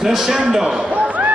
Crescendo.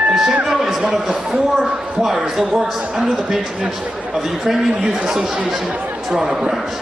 Crescendo is one of the four choirs that works under the patronage of the Ukrainian Youth Association Toronto branch.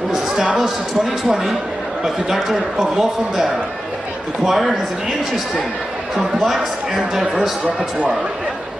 It was established in 2020 by conductor Pavlo Fondera. The choir has an interesting, complex, and diverse repertoire.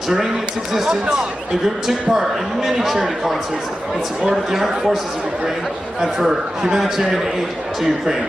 During its existence, the group took part in many charity concerts in support of the armed forces of Ukraine and for humanitarian aid to Ukraine.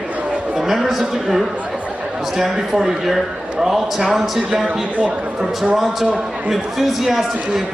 The members of the group who stand before you here are all talented young people from Toronto who enthusiastically and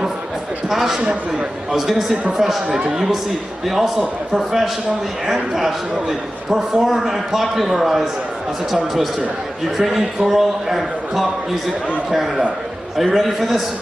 passionately, I was going to say professionally, but you will see they also professionally and passionately perform and popularize, as a tongue twister, Ukrainian choral and pop music in Canada. Are you ready for this?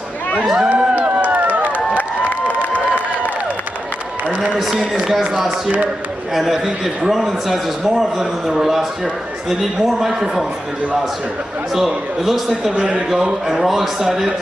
I remember seeing these guys last year, and I think they've grown in size. There's more of them than there were last year, they need more microphones than they did last year. So it looks like they're ready to go, and we're all excited.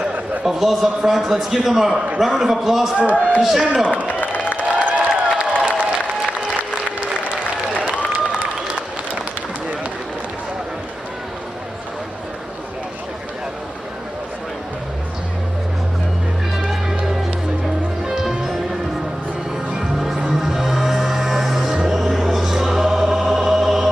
Pavlos up front. Let's give them a round of applause for Crescendo.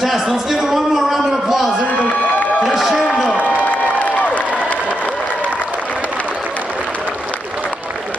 Let's give them one more round of applause. Everybody, crescendo.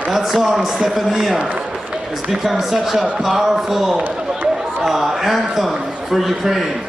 That song, Stefania, has become such a powerful uh, anthem for Ukraine.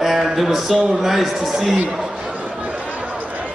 And it was so nice to see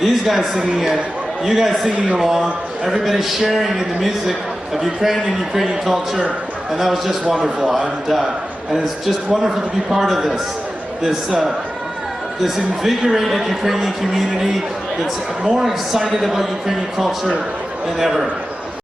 these guys singing it, you guys singing along, everybody sharing in the music of Ukraine and Ukrainian culture, and that was just wonderful. And uh, and it's just wonderful to be part of this, this uh, this invigorated Ukrainian community that's more excited about Ukrainian culture than ever.